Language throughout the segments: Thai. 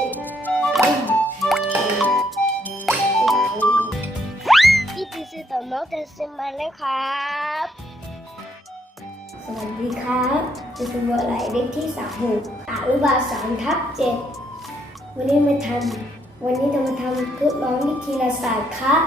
พี่พีซีต่อน้องจสซิมาแล้วครับ สวัสดีครับจะเป็นวันไหลเด็กที่สามหกอุบาสามทับเจ็ดวันนี้มาทำวันนี้จะมาทำทดลองวิทยาศาสตร์ครับ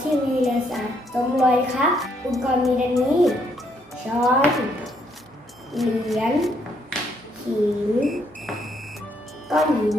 ที่วิทยาศาสตร์จมลอยครับอุปกรณ์มีดังนี้ ช้อนเหรียญหิน ก้อนหิน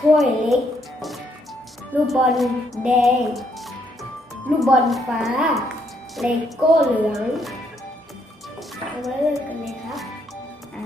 ถ้วยเล็ก ลูกบอลแดง ลูกบอลฟ้า เลโก้เหลืองเอาไว้เริ่มกันเลยครับอ่า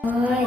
โอ้ย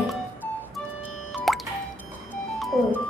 โอ้ย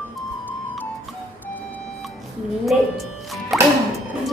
เล็กจุ่ม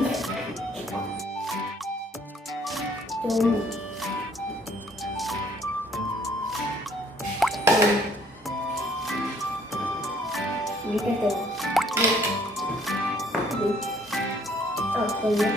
จมนี่ก็จะนี่นี่เอาตรงนี้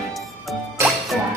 วาง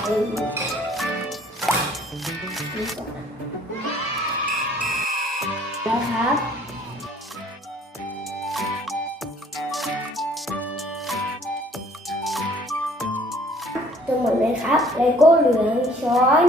นี่ก่อนแล้วครับ หมดเลยครับเลโก้เหลืองช้อน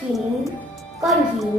หินก้อนหิน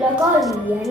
แล้วก็เหรียญ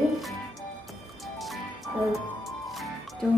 เออจุ่ม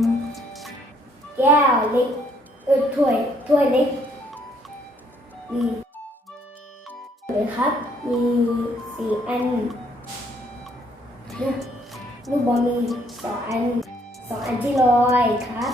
แก้วเล็กเออถ้วยถ้วยเล็กมีเลยครับ มีสี่อันลูกลูกบอลมีสองอันสองอันที่ลอยครับ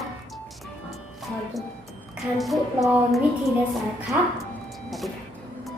ขอดู การทดลองวิธีศาสารครับสวัสดีค่ะ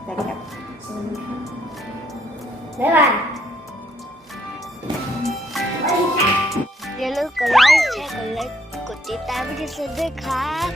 สวัสดีครับสวัสดีครับบ๊ายบายอย่าลืมกดไลค์แชร์กดไลค์กดติดตามพี่พีซีด้วยครับ